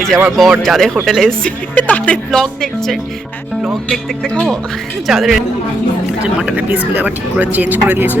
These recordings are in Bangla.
এই যে আমার বর, যাদের হোটেলে এসেছি, তাদের ব্লগ দেখছে। হ্যাঁ ব্লগ দেখতে দেখতে খাব যাদের যে মাটনের পিসগুলো আবার ঠিক করে চেঞ্জ করে দিয়েছে।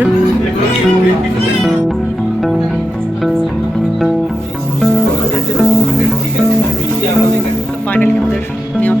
ফাইনালি আমাদের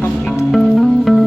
complete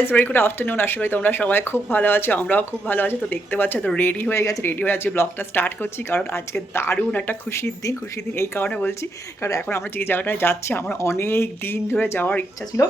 guys very good afternoon আশা করি তোমরা সবাই খুব ভালো আছো, আমরাও খুব ভালো আছি। তো দেখতে পাচ্ছ, তো রেডি হয়ে গেছে রেডি হয়ে আজকে ব্লগটা স্টার্ট করছি। কারণ আজকে দারুণ একটা খুশির দিন খুশির দিন এই কারণে বলছি। কারণ এখন আমরা যে জায়গাটায় যাচ্ছি, আমার অনেক দিন ধরে যাওয়ার ইচ্ছা ছিল।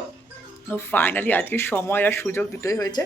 তো ফাইনালি আজকে সময় আর সুযোগ দুটোই হয়েছে।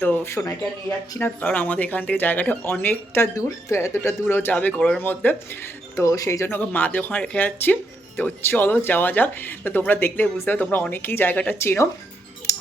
তো সোনাইকে আর নিয়ে যাচ্ছি না, কারণ আমাদের এখান থেকে জায়গাটা অনেকটা দূর, তো এতটা দূরও যাবে গরমের মধ্যে। তো সেই জন্য ওকে মাদের ওখানে রেখে যাচ্ছি। তো চলো যাওয়া যাক। তো তোমরা দেখলে বুঝতে তোমরা অনেকেই জায়গাটা চেনো।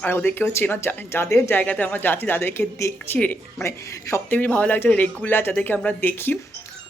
আর ওদেরকেও চেনো যাদের জায়গাতে আমরা যাচ্ছি যাদেরকে দেখছি মানে সব থেকে বেশি ভালো লাগছে রেগুলার যাদেরকে আমরা দেখি।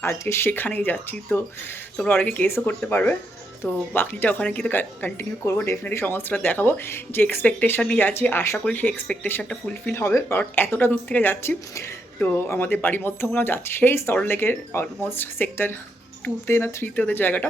আজকে সেখানেই যাচ্ছি, তো তোমরা অনেকে কেসও করতে পারবে। তো বাকিটা ওখানে কিন্তু কন্টিনিউ করব ডেফিনেটলি সমস্তটা দেখাবো। যে এক্সপেকটেশন নিয়ে যাচ্ছি, আশা করি সেই এক্সপেকটেশনটা ফুলফিল হবে, কারণ এতটা দূর থেকে যাচ্ছি। তো আমাদের বাড়ির মধ্যমগ্রাম যাচ্ছি, সেই স্তরলেকের অলমোস্ট সেক্টর টুতে না থ্রিতে ওদের জায়গাটা।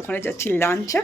ওখানে যাচ্ছি লাঞ্চে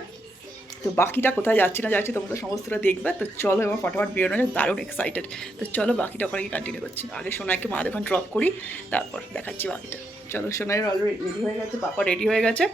তো বাকিটা কোথায় যাচ্ছি না যাচ্ছি তোমরা সমস্তটা দেখবে। তো চলো এবার ফটাফট বেরোনো যায় দারুণ এক্সাইটেড তো চলো বাকিটা ওখানে কন্টিনিউ করছি। আগে সোনাইকে মা দোকান ড্রপ করি, তারপর দেখাচ্ছি বাকিটা। চলো সোনাইয়ের অলরেডি রেডি হয়ে গেছে, পাপা রেডি হয়ে গেছে।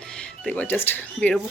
তো এবার জাস্ট বেরোবো।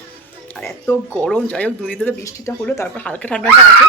আর এত গরম, যাই হোক, দুদিন ধরে বৃষ্টিটা হলো, তারপর হালকা ঠান্ডাটা আছে,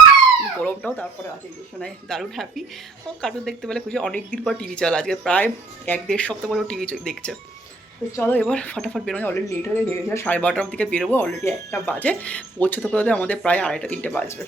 গরমটাও তারপরে আছে সোনাই দারুণ হ্যাপি ও কার্টুন দেখতে পেলে খুশি অনেক দিন পর টিভি চলে আজকে প্রায় এক দেড় সপ্তাহ পরেও টিভি দেখছে। তো চলো এবার ফটাফট বেরোনো অলরেডি লেট হয়ে ভেবেছিলাম সাড়ে বারোটার দিকে বেরোবো অলরেডি একটা বাজে, পৌঁছতে পৌঁছতে আমাদের প্রায় আড়াইটা, তিনটে বাজবে।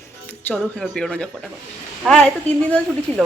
চলো এবার বেরোনো যাক ফটাফট। হ্যাঁ এই তো তিন দিন ধরে ছুটি ছিল।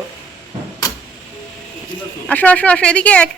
আসো আসো আসো, এদিকে এক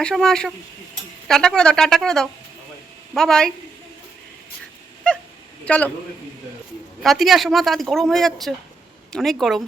আসো মা, আসো। টাটা করে দাও, টাটা করে দাও। বাবাই। চলো। তাড়াতাড়ি আসো মা, তাড়াতাড়ি গরম হয়ে যাচ্ছে। অনেক গরম।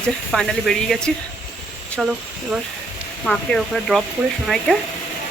এই যে ফাইনালি বেরিয়ে গেছি। চলো, এবার মাকে ওখানে ড্রপ করে সোনাইকে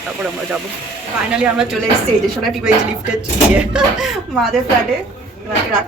তারপর আমরা যাব। ফাইনালি আমরা চলে এসেছি, এই যে সোনা টিপে এই লিফটে গিয়ে মাদের ফ্ল্যাটে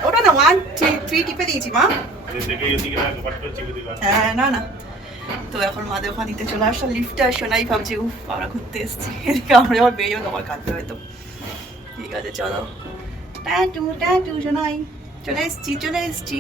ওটা না ওয়ান থ্রি থ্রি টিপে দিয়েছি, মা। হ্যাঁ না না। তো এখন মাদের ওখানে দিতে চলে আসলাম লিফটে আর সোনাই ভাবছি, উফ, আমরা ঘুরতে এসেছি। এদিকে আমরা যখন বেরিয়ে যাব তোমার কাঁদতে হয়তো। ঠিক আছে, চলো। ট্যাটু ট্যাটু সোনাই, চলে এসেছি চলে এসেছি।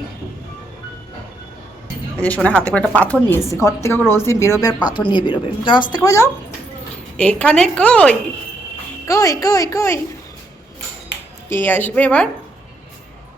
এই যে সোনা হাতে করে একটা পাথর নিয়ে এসেছি। ঘর থেকে রোজ দিন বেরোবে আর পাথর নিয়ে বেরোবে। যাও আস্তে করে যাও। এখানে কই? কই কই কই? কে আসবে এবার?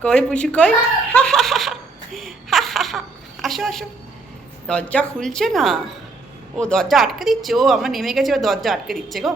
কই পুষি কই? আসো আসো। দরজা খুলছে না? ও দরজা আটকে দিচ্ছে। ও আমরা নেমে গেছি ও দরজা আটকে দিচ্ছে গো।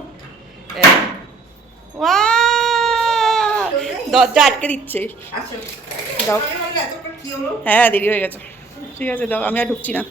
দরজা আটকে দিচ্ছে। যাও হ্যাঁ দেরি হয়ে গেছে। ঠিক আছে, দাও, আমি আর ঢুকছি না।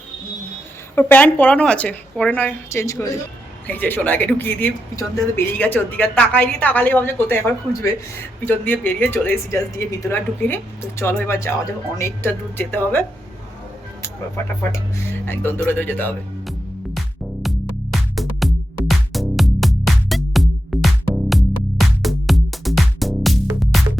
ওর প্যান্ট পরানো আছে, পরে নয়, চেঞ্জ করে দিই। এই যে সোনাকে ঢুকিয়ে দিয়ে পিছন দিয়ে বেরিয়ে গেছে, ওর দিকে তাকাই তাকাইনি তাকালে ভাবছে কোথায় এখন খুঁজবে। পিছন দিয়ে বেরিয়ে চলে এসেছি জাস্ট দিয়ে ভিতরে আর ঢুকিনি। তো চলো এবার যাওয়া যাবে অনেকটা দূর যেতে হবে। ফাটাফাট একদম দূরে দূরে যেতে হবে।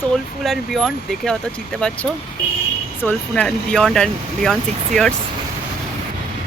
সোলফুল অ্যান্ড বিয়ন্ড দেখে হয়তো চিনতে পারছ? Soulful and beyond and beyond six years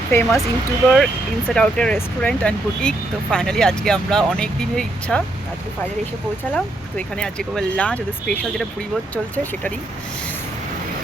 famous YouTuber inside আউটের রেস্টুরেন্ট অ্যান্ড বুটিক তো ফাইনালি আজকে আমরা অনেক দিনের ইচ্ছা, আজকে ফাইনালি এসে পৌঁছালাম। তো এখানে আজকে করব লাঞ্চ ওদের স্পেশাল যেটা ভুড়িভোজ চলছে সেটারই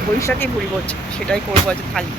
বৈশাখী ভুড়িভোজ সেটাই করব আজকে থালি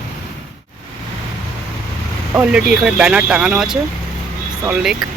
অলরেডি এখানে ব্যানার টাঙানো আছে সল্টলেক ফাইনালি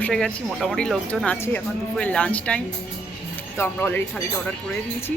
বসে গেছি, মোটামুটি লোকজন আছে, এখন দুপুরে লাঞ্চ টাইম তো আমরা অলরেডি থালিটা অর্ডার করে দিয়েছি।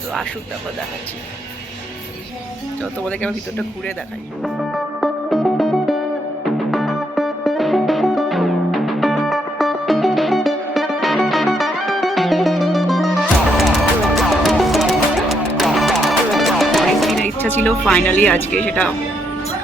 তো আসুক তারপর দেখাচ্ছি। চলো তোমাদেরকে আমার ভিতরটা ঘুরে দেখাই। ইচ্ছা ছিল ফাইনালি আজকে সেটা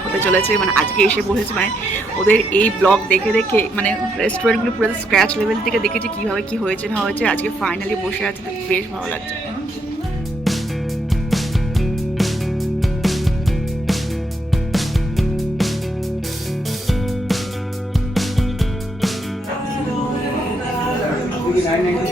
হতে চলেছে মানে আজকে এসে বসেছে মানে ওদের এই ব্লগ দেখে দেখে মানে রেস্টুরেন্টগুলো পুরো স্ক্র্যাচ লেভেল থেকে দেখেছি কীভাবে কী হয়েছে না হয়েছে আজকে ফাইনালি বসে আছে তো বেশ ভালো লাগছে।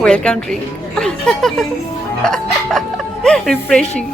ওয়েলকাম ড্রিঙ্ক রিফ্রেশিং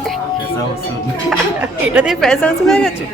এটা দিয়ে প্রেস হাউস হয়ে গেছে?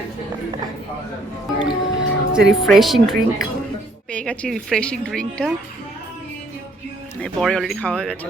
যে রিফ্রেশিং ড্রিঙ্ক পেয়ে গেছি রিফ্রেশিং ড্রিঙ্কটা পরে অলরেডি খাওয়া হয়ে গেছে।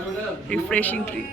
Refreshing drink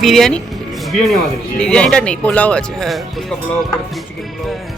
biryani? বিরিয়ানিটা নেই পোলাও আছে হ্যাঁ। পোলাও চিকেন পোলাও।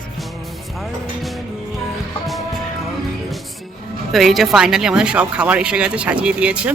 তো এই যে ফাইনালি আমাদের সব খাবার এসে গেছে, সাজিয়ে দিয়েছে।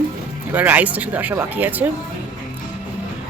এবার রাইসটা শুধু আসা বাকি আছে।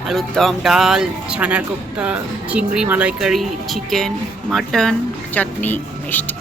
আলুর দম, ডাল, ছানার কোপ্তা, চিংড়ি মালাইকারি চিকেন মাটন চাটনি মিষ্টি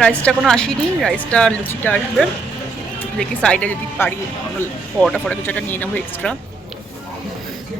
রাইসটা কোনো আসেনি রাইসটা আর লুচিটা আসবে। দেখি সাইডে যদি পারি পরোটা ফোটা কিছু একটা নিয়ে নেব এক্সট্রা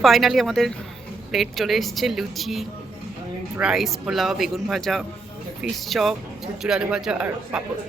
ফাইনালি আমাদের প্লেট চলে এসছে, লুচি রাইস পোলাও, বেগুন ভাজা। ফিশ চপ, ঝুরঝুর আলু ভাজা আর পাঁপড়।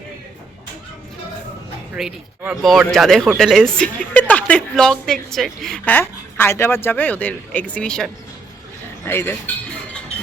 রেডি আমার বর যাদের হোটেলে এসেছি, তাদের ব্লগ দেখছে। হ্যাঁ হায়দ্রাবাদ যাবে ওদের এক্সিবিশন এইদের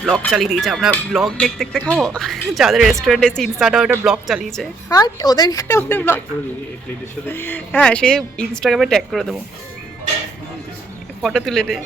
ব্লগ চালিয়ে দিয়েছে। আমরা ব্লগ দেখতে দেখতে খাব? যাদের রেস্টুরেন্টে ইনস্টাটা ওটা ব্লগ চালিয়েছে। হ্যাঁ ওদের এখানে ওদের ব্লগ হ্যাঁ সে ইনস্টাগ্রামে ট্যাগ করে দেবো। ফটো তুলে দে।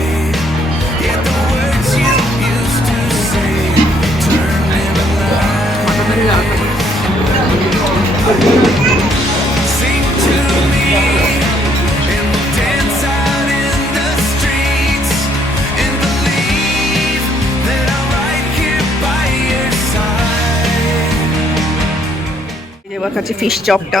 এবার কাছে ফিশ চপটা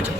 আছে।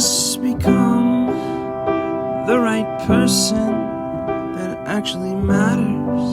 Just become the right person that actually matters.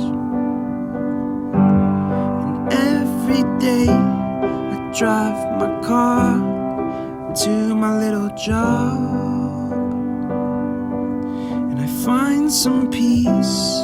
And every day I drive my car to my little job. And I find some peace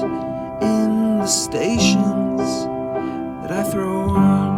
in the stations that I throw on.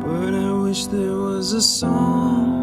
But I wish there was a song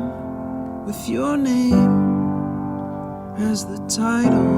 your name as the title.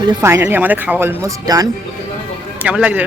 Oh, finally আমাদের খাওয়া অলমোস্ট ডান কেমন লাগছে?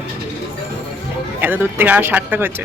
এত দূর থেকে আর সাতটা হচ্ছে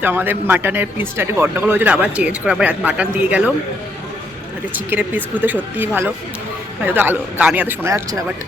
তো আমাদের মাটনের পিসটা একটু গন্ডগোল হয়েছিল আবার চেঞ্জ করে আবার মাটন দিয়ে গেল। আচ্ছা চিকেনের পিসগুলো তো সত্যিই ভালো। হয়তো আলো গানে এত শোনা যাচ্ছে না বাট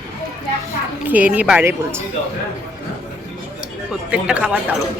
খেয়ে নিয়ে বাইরে বলছি। প্রত্যেকটা খাবার দারুণ।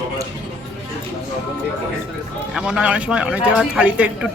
এমন নয়, অনেক সময় অনেক জায়গায় থালিতে একটু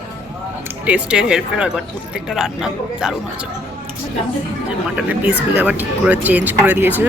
টেস্টের হেরফের হয় বাট প্রত্যেকটা রান্না দারুণ হয়েছে। মাটনের পিসগুলো আবার ঠিক করে চেঞ্জ করে দিয়েছে।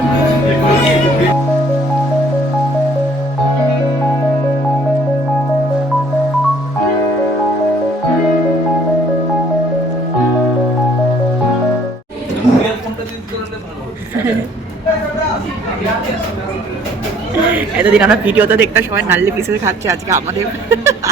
এতদিন আমরা ভিডিওতে দেখতাম সবাই নাল্লি পিসে খাচ্ছে আজকে আমাদের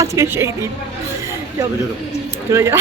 আজকে সেই দিন। চলে যা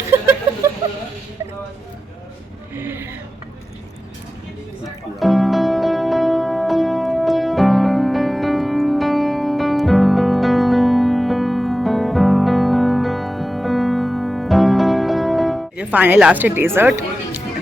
ফাইনালি লাস্টের ডেজার্ট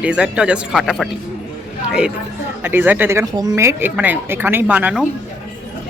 ডেজার্টটা জাস্ট ফাটাফাটি। এই আর ডেজার্টটা দেখেন হোমমেড মানে এখানেই বানানো।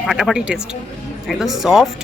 ফাটাফাটি টেস্ট একদম সফট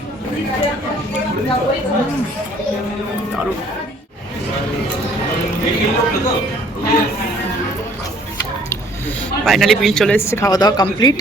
ফাইনালি বিল চলে এসেছে খাওয়া দাওয়া কমপ্লিট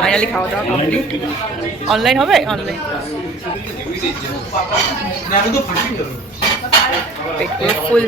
ফাইনালি খাওয়া দাওয়া কমপ্লিট অনলাইন হবে অনলাইন ফুল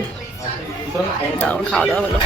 দারুণ দাওয়া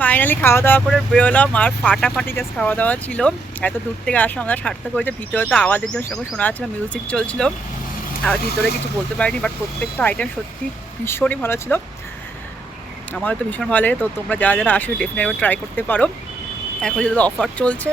ফাইনালি খাওয়া দাওয়া করে বেরোলাম, আর ফাটাফাটি জাস্ট খাওয়া দাওয়া ছিল। এত দূর থেকে আসা আমরা সার্থক হয়েছে, ভিতরে তো আওয়াজের জন্য সেরকম শোনা যাচ্ছিল মিউজিক চলছিল। আর ভিতরে কিছু বলতে পারিনি বাট প্রত্যেকটা আইটেম সত্যি ভীষণই ভালো ছিল। আমার তো ভীষণ ভালো লাগে, তো তোমরা যারা যারা আসলে ডেফিনেটলি ট্রাই করতে পারো। এখন যেহেতু অফার চলছে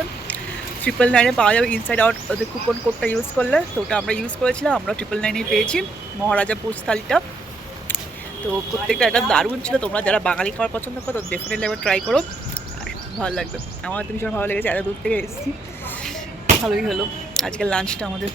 ট্রিপল নাইনে পাওয়া যাবে ইনসাইড আউট ওদের কুপন কোডটা ইউজ করলে। তো ওটা আমরা ইউজ করেছিলাম, আমরা ট্রিপল নাইনেই পেয়েছি, মহারাজা পোস্ট থালিটা। তো প্রত্যেকটা এটা দারুণ ছিল, তোমরা যারা বাঙালি খাবার পছন্দ করো, তো ডেফিনেটলি একবার ট্রাই করো। ভালো লাগবে। আমার তো ভীষণ ভালো লেগেছে, এত দূর থেকে এসেছি। ভালোই হলো। আজকের লাঞ্চটা আমাদের।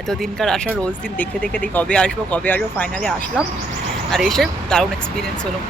এতদিনকার আসা রোজ দিন, দেখে দেখে দেখি কবে আসব কবে আসব ফাইনালি আসলাম। আর এসে দারুণ এক্সপিরিয়েন্স হলো।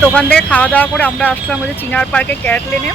তো ওখান থেকে খাওয়া দাওয়া করে আমরা আসলাম হচ্ছে চিনার পার্কে ক্যাট লেনে।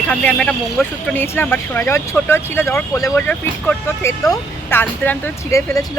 এখান থেকে আমি একটা মঙ্গলসূত্র নিয়েছিলাম বাট শোনা যাওয়ার ছোটো ছিল যখন কোলে বসে ফিট করতো, খেত, টানতে টানতে ছিঁড়ে ফেলেছিল।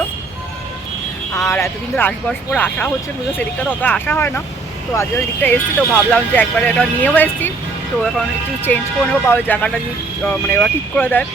আর এতদিন ধরে আসব করে আসা হচ্ছে পুজো সেদিকটা তো অত আসা হয় না। তো আজকে ওই দিকটা এসেছি, তো ভাবলাম যে একবারে এটা নিয়েও এসেছি। তো এখন একটু চেঞ্জ করে নেব বা ওই জায়গাটা যদি মানে ওরা ঠিক করে দেয়,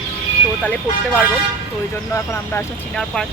তো তাহলে পড়তে পারব। তো ওই জন্য এখন আমরা আসলাম চিনার পার্ক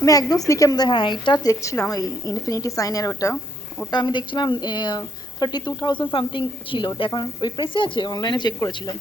আমি একদম স্লিকের মধ্যে হ্যাঁ এটা দেখছিলাম এই ইনফিনিটি সাইনের ওটা। ওটা আমি দেখছিলাম থার্টি টু থাউজেন্ড সামথিং ছিল। ওটা এখন ওই প্রাইসে আছে অনলাইনে চেক করেছিলাম।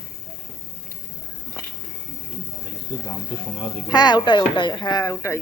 হ্যাঁ ওটাই ওটাই হ্যাঁ ওটাই।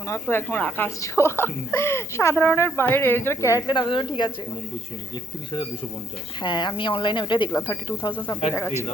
ওনার তো এখন আকাশ সাধারণের বাইরে জন্য ক্যারেটলেট আমাদের ঠিক আছে। হ্যাঁ আমি অনলাইনে ওটাই দেখলাম থার্টি টু থাউজেন্ড সামথিং দেখাচ্ছিল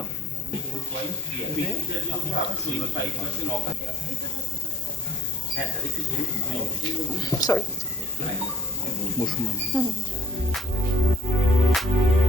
Sorry.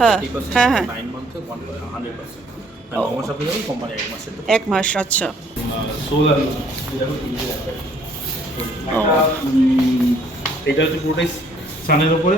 হ্যাঁ, হ্যাঁ, হ্যাঁ। নাইন মান্থে ওয়ান হান্ড্রেড পার্সেন্ট ন মাস আপনি যাবেন কোম্পানি এক মাস আচ্ছা। এটা হচ্ছে পুরোটাই সানের উপরে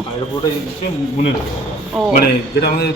আর এটা পুরোটাই হচ্ছে মুনের মানে যেটা আমাদের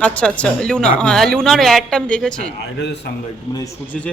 আচ্ছা আচ্ছা লুনা হ্যাঁ লুনার অ্যাডটা আমি দেখেছি। আর এটা হচ্ছে সানলাইট মানে সূর্য যে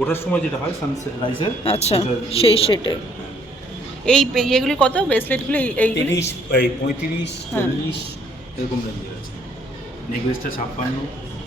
ওঠার সময় যেটা হয় সানসেট রাইজের আচ্ছা সেই সেটে এই ইয়েগুলি কত? ব্রেসলেটগুলি এইগুলি? তিরিশ এই পঁয়ত্রিশ হ্যাঁ। চল্লিশ এরকম রেঞ্জের আছে। নেকলেসটা ছাপ্পান্ন।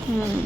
হুম।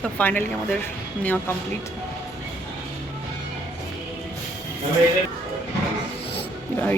তো ফাইনালি আমাদের নেওয়া কমপ্লিট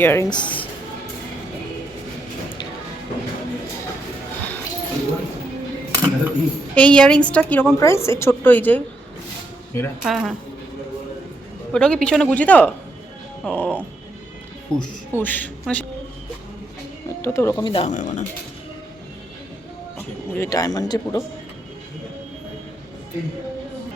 ইয়ারিংস এই ইয়ারিংসটা কীরকম প্রাইস এই ছোট্ট এই যে। হ্যাঁ হ্যাঁ। ওটা কি পিছনে গুছিয়ে দাও? ও। পুশ। পুশ। মানে এটা তো ওরকমই দাম হবে না। ওই ডায়মন্ড যে পুরো।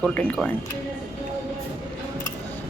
গোল্ডেন কয়েন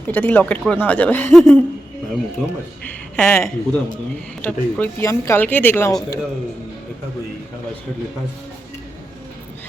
এটা দিয়ে লকেট করে নেওয়া যাবে। হ্যাঁ প্রীতি আমি কালকেই দেখলাম।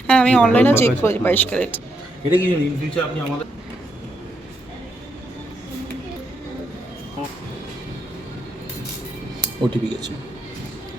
হ্যাঁ আমি অনলাইনেও চেক করেছি বাইশ ক্যারেট এটা কি ইন ফিউচার আপনি আমাদের ওটিপি গেছে।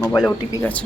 মোবাইলে ওটিপি গেছে।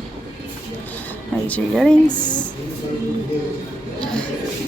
এই যে ইয়ারিংস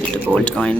একটা গোল্ড কয়েন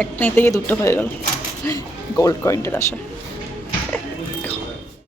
একটা থেকে দুটো হয়ে গেল। গোল্ড কয়েনটার আশা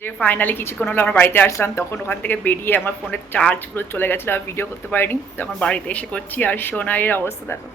যে ফাইনালি কিছুক্ষণ হলো আমার বাড়িতে আসলাম তখন ওখান থেকে বেরিয়ে আমার ফোনের চার্জ পুরো চলে গেছিল আর ভিডিও করতে পারিনি। তখন বাড়িতে এসে করছি আর সোনাইয়ের অবস্থা দেখো।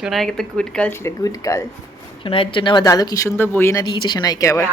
সোনাইকে তো গুড গার্ল ছিল গুড গার্ল সোনাইয়ের জন্য আবার দাদু কি সুন্দর বই এনে দিয়েছে সোনাইকে আবার।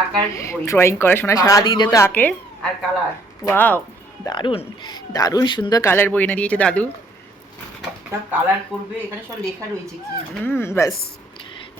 ড্রয়িং করা সোনাই সারাদিন যেত আঁকে। আর কালার ওয়াও দারুণ দারুণ সুন্দর কালার বই এনে দিয়েছে দাদু। কালার করবে এখানে সব লেখা রয়েছে কি? হুম ব্যাস।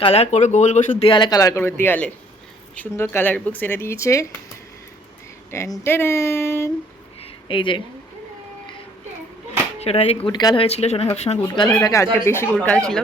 কালার করবে গোল গোল দেয়ালে কালার করবে দেয়ালে। সুন্দর কালার বুকস এনে দিয়েছে। ট্যান এই যে। সোনা যে গুড গার্ল হয়েছিল সোনা সবসময় গুড গার্ল হয়ে থাকে আজকে বেশি গুড গার্ল ছিল।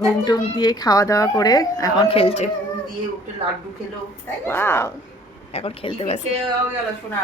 ঘুম টুম দিয়ে খাওয়া দাওয়া করে এখন খেলছে। দিয়ে উঠে লাড্ডু খেলো তাই না? ওয়াও এখন খেলতে ব্যস্ত খেয়েও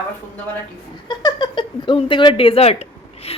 আবার সন্ধ্যাবেলা টিফিন। ঘুম থেকে করে ডেজার্ট।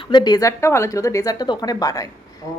ওদের ডেজার্টটাও ভালো ছিল ওদের ডেজার্টটা তো ওখানে বানায়। ও।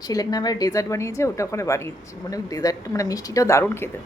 ছেলের নামে ডেজার্ট বানিয়েছে ওটা ওখানে বানিয়েছে। মানে ডেজার্ট মানে মিষ্টিটাও দারুণ খেতে।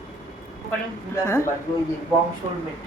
ওখানে হ্যাঁ? বংশল মেট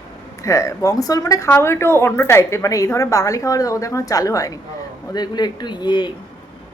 হ্যাঁ বংশল মানে খাওয়া একটু অন্য টাইপের মানে এই ধরনের বাঙালি খাবার ওদের এখনও চালু হয়নি। ওদেরগুলো একটু ইয়ে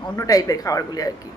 অন্য টাইপের খাবারগুলি আর কি।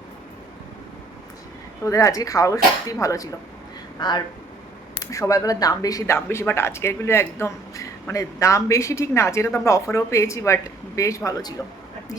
তো ওদের আজকে খাওয়াগুলো সত্যিই ভালো ছিল। আর সবাই বলে দাম বেশি দাম বেশি বাট আজকেরগুলো একদম মানে দাম বেশি ঠিক না যেটা তো আমরা অফারেও পেয়েছি বাট বেশ ভালো ছিল।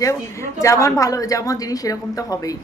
যেমন যেমন ভালো। যেমন জিনিস সেরকম তো হবেই।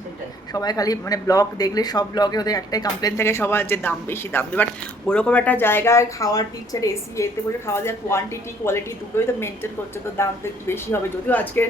সবাই খালি মানে ব্লগ দেখলে সব ব্লগে ওদের একটাই কমপ্লেন থাকে সবার যে দাম বেশি দাম বাট ওরকম একটা জায়গায় খাওয়ার দিচ্ছে এসি এতে বসে খাওয়া যায় কোয়ান্টিটি কোয়ালিটি দুটোই তো মেনটেন করছে তো দাম তো একটু বেশি হবে। যদিও আজকে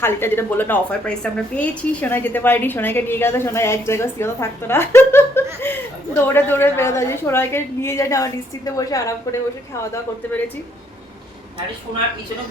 খালিটা যেটা বলল না অফার প্রাইসে আমরা পেয়েছি সোনায় যেতে পারিনি সোনাইকে নিয়ে গেলে সোনাই এক জায়গায় স্থিরতা থাকতো না। দৌড়ে দৌড়ে বেরোতো যে সোনাইকে নিয়ে যাই আমার নিশ্চিন্তে বসে আরাম করে বসে খাওয়া দাওয়া করতে পেরেছি। আরে সোনার পিছনে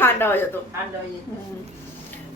ঠান্ডা হয়ে যেত। ঠান্ডা হয়ে যেত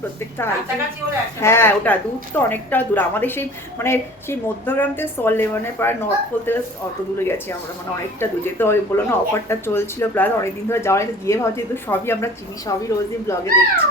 প্রত্যেকটা কাছাকাছি হলে একটা হ্যাঁ ওটা দূর তো অনেকটা দূর। আমাদের সেই মানে সেই মধ্যগ্রাম থেকে সল্লে মানে প্রায় নর্থ পোল থেকে অত দূরে গেছি আমরা মানে অনেকটা দূর। যেতে ওই বলল না অফারটা চলছিল প্লাস অনেকদিন ধরে যাওয়া হয়তো গিয়ে ভাবছি তো সবই আমরা চিনি সবই রোজ দিন ব্লগে দেখছি।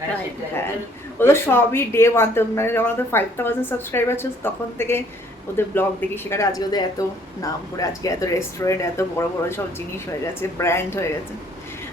হ্যাঁ। হ্যাঁ ওদের- ওদের সবই ডে ওয়ান মানে যখন ওদের ফাইভ থাউজেন্ড সাবস্ক্রাইবার ছিল তখন থেকে ওদের ব্লগ দেখি সেখানে আজকে ওদের এত নাম করে, আজকে এত রেস্টুরেন্ট এত বড় বড় সব জিনিস হয়ে গেছে ব্র্যান্ড হয়ে গেছে।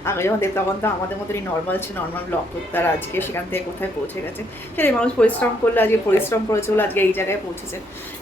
আগে যখন দেখতাম তখন তো আমাদের মতনই নর্মাল ছিল নর্মাল ব্লগ করতে, আর আজকে সেখান থেকে কোথায় পৌঁছে গেছে। সেটাই মানুষ পরিশ্রম করলে, আজকে পরিশ্রম করেছে বলে আজকে এই জায়গায় পৌঁছেছে।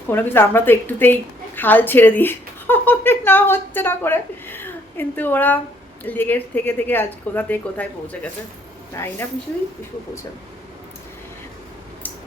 কোনো কিছু আমরা তো একটুতেই হাল ছেড়ে দিই। না হচ্ছে না করে। কিন্তু ওরা লেগের থেকে থেকে আজ কোথা থেকে কোথায় পৌঁছে গেছে, তাই না পিসুই পিসু পৌঁছাবে।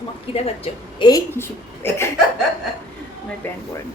মা কি দেখাচ্ছ? এই পিসু। মানে প্যান্ট পরেন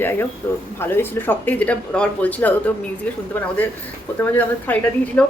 যাই হোক তো ভালোই ছিল। সব থেকে যেটা রড বলছিল, ও তো মিউজিকে শুনতে পারে আমাদের প্রথমে যে আমাদের থাইটা দিয়েছিল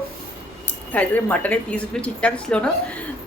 থাড়িটা মাটনের পিসগুলো ঠিকঠাক ছিল না।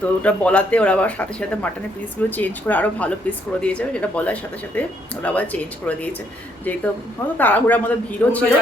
তো ওটা বলাতে ওরা আবার সাথে সাথে মাটনের পিসগুলো চেঞ্জ করে আরও ভালো পিস করে দিয়েছে। যেটা বলার সাথে সাথে ওরা আবার চেঞ্জ করে দিয়েছে। যেহেতু হয়তো তাড়াহুড়ার মধ্যে ভিড়ও ছিল।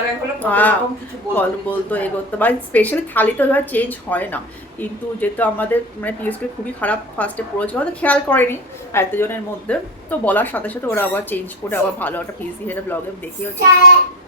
ফল বলতো এ করতো বা স্পেশালি থালি তো এবার চেঞ্জ হয় না। কিন্তু যেহেতু আমাদের মানে পিএসপি খুবই খারাপ ফার্স্টে পড়েছিল হয়তো খেয়াল করেনি এতজনের মধ্যে। তো বলার সাথে সাথে ওরা আবার চেঞ্জ করে আবার ভালো একটা পিস দিয়ে ব্লগে দেখি হচ্ছে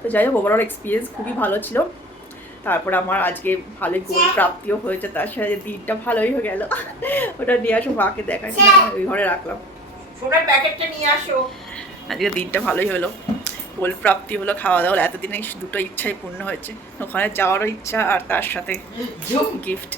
তো যাই হোক ওভারঅল এক্সপিরিয়েন্স খুবই ভালো ছিল। তারপর আমার আজকে ভালোই গোল প্রাপ্তিও হয়েছে তার সাথে দিনটা ভালোই হয়ে গেল। ওটা নিয়ে আসো মাকে দেখাই ওই ঘরে রাখলাম। সোনার প্যাকেটটা নিয়ে আসো। আজকে দিনটা ভালোই হলো। গোল প্রাপ্তি হলো খাওয়া দাওয়া। এতদিনে দুটো ইচ্ছাই পূর্ণ হয়েছে। ওখানে যাওয়ারও ইচ্ছা আর তার সাথে গিফট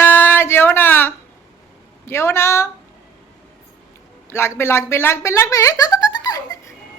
না যেও না যেও না। লাগবে লাগবে লাগবে লাগবে।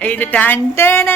এই যে টান টেন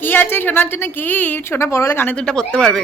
কি আছে সোনার জন্য? কি? সোনা বড় হলে কানে দুটা পড়তে পারবে।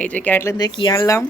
এই যে ক্যাটলেন থেকে কি আনলাম?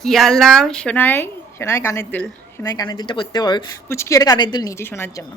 কি আনলাম? সোনাই সোনাই কানের দুল। সোনাই কানের দুলটা পরতে পারবে। পুচকি একটা কানের দুল নিয়েছি শোনার জন্য।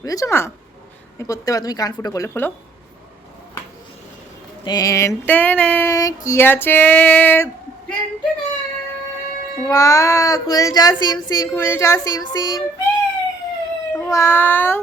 বুঝেছ মা? তুমি পরতে পারো, তুমি কান ফুটো করলে, খোলো। কি আছে? ওয়াও খুল যা, সিম সিম, খুল যা, সিম সিম।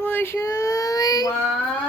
বুসুই। ওয়ান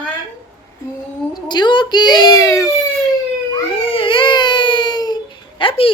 চুকি হ্যাপি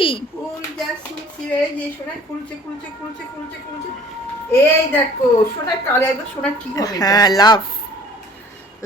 এই দেখো সোনার কালে একদম সোনার ঠিক হবে হ্যাঁ লাভ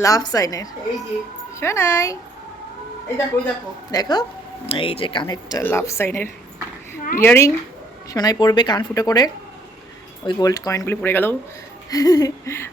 লাভ সাইনের। এই যে। শোনাই এই দেখো ওই দেখো। দেখো এই যে কানেরটা লাভ সাইনের। ইয়ারিং সোনাই পড়বে কান ফুটো করে। ওই গোল্ড কয়েনগুলি পড়ে গেল।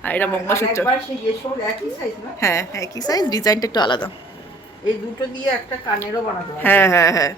আর এটা মঙ্গলসূত্র একবার সেই এসব একই সাইজ না? হ্যাঁ একই সাইজ ডিজাইনটা একটু আলাদা। এই দুটো দিয়ে একটা কানেরও বানাতে হ্যাঁ হ্যাঁ হ্যাঁ।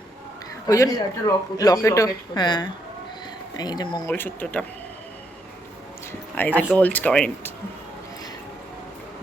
ওই জন্য একটা লক- লকেটও লকেট হ্যাঁ। এই যে মঙ্গলসূত্রটা। আর এই যে গোল্ড কয়েন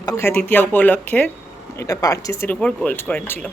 অক্ষয় তৃতীয়া উপলক্ষে এটা পারচেসের উপর গোল্ড কয়েন ছিল।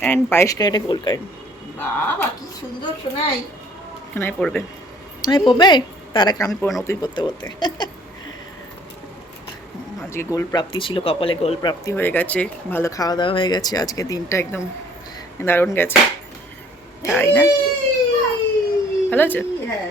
অ্যান্ড বাইশ ক্যারেটে গোল্ড কয়েন বাবা কি সুন্দর সোনাই। এখানে পড়বে। মানে পড়বে? তার আগে আমি পড়ে তুই পড়তে পড়তে। আজকে গোল প্রাপ্তি ছিল কপালে গোল প্রাপ্তি হয়ে গেছে ভালো খাওয়া দাওয়া হয়ে গেছে আজকে দিনটা একদম দারুণ গেছে। তাই না? ভালো আছে হ্যাঁ।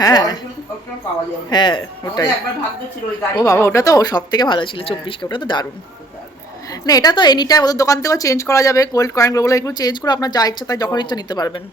হ্যাঁ। হ্যাঁ ওটাই। ও বাবা ওটা তো সব থেকে ভালো ছিল চব্বিশ কে ওটা তো দারুণ। না এটা তো এনি টাইম ওদের দোকান থেকেও চেঞ্জ করা যাবে গোল্ড কয়েনগুলো এগুলো চেঞ্জ করে আপনার যা ইচ্ছা তাই যখন ইচ্ছা নিতে পারবেন।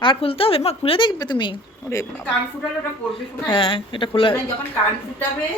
আর খুলতে হবে? মা খুলে দেখবে তুমি? ওরে কান ফুটালে ওটা পড়বে শোনা হ্যাঁ এটা খোলা যখন কান ফুটাবে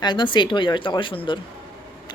একদম সেট হয়ে যাবে তখন সুন্দর।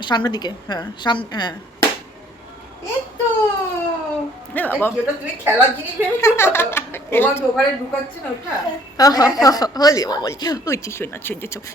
সামনের দিকে হ্যাঁ সামনে হ্যাঁ।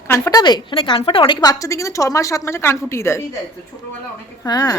কান ফাটাবে? মানে কান ফাটা অনেক বাচ্চাদের কিন্তু ছ মাস সাত মাসে কান ফুটিয়ে দেয়। হ্যাঁ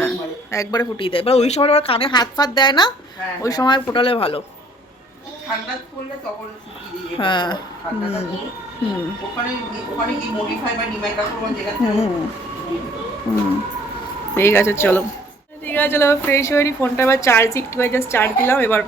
একবারে ফুটিয়ে দেয়। এবার ওই সময় ওরা কানে হাত ফাত দেয় না? হ্যাঁ, ওই হ্যাঁ। সময় ফোটালে ভালো। ঠান্ডা পড়লে তখন ফুটিয়ে হ্যাঁ, ঠান্ডাটা হুম, ওখানে গিয়ে- মডিফাই বা নিমাই কাকুর যেখানে হুম। হুম। ঠিক আছে চলো। ঠিক আছে চলো ফ্রেশ হয়ে ফোনটা এবার চার্জ একটু জাস্ট চার্জ দিলাম এবার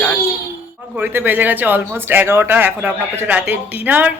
চার্জ ঘড়িতে বেজে গেছে অলমোস্ট এগারোটা এখন আপনার কাছে রাতের ডিনার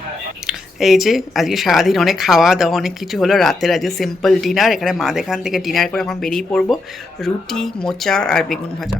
এই যে আজকে সারাদিন অনেক খাওয়া দাওয়া অনেক কিছু হলো। রাতের আজকে সিম্পল ডিনার এখানে মা এখান থেকে ডিনার করে এখন বেরিয়ে পড়ব। রুটি মোচা আর বেগুন ভাজা।